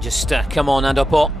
Just uh, come on, Adopo.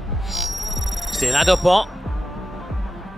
Still Adopo.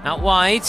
Out wide.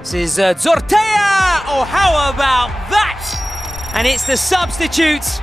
This is uh, Zortea! Oh, how about that? And it's the substitutes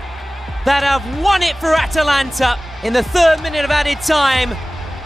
that have won it for Atalanta in the third minute of added time.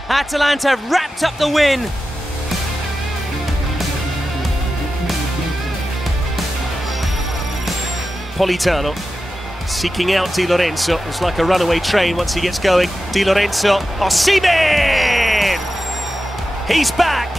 Atalanta have wrapped up the win. Politano seeking out Di Lorenzo. It's like a runaway train once he gets going. Di Lorenzo. Osimhen! He's back.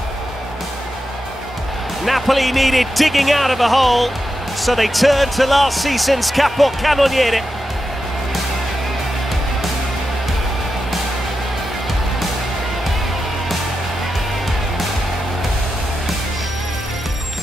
Napoli needed digging out of a hole, so they turned to last season's capo cannoniere.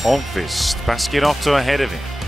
Almqvist, Baschirotto ahead of him.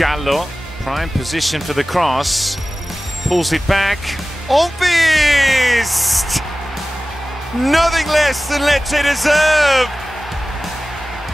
Gallo, prime position for the cross, pulls it back. Almqvist! Nothing less than Lecce deserve.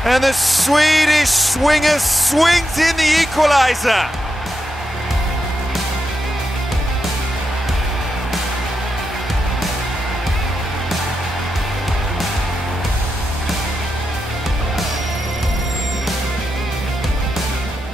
And the Swedish swinger swings in the equaliser.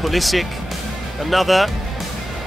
Pulisic, another.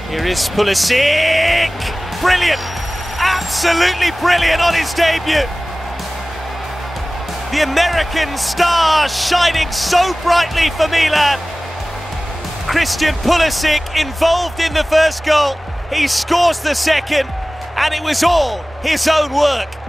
Here is Pulisic! Brilliant! Absolutely brilliant on his debut. The American star shining so brightly for Milan. Christian Pulisic involved in the first goal. He scores the second, and it was all his own work.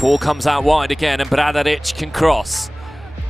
Ball comes out wide again, and Bradaric can cross.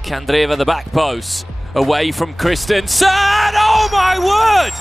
Candreva the back post, away from Kristensen. Oh my word!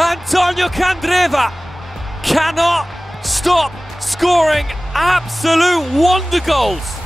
Antonio Candreva cannot stop scoring absolute wonder goals.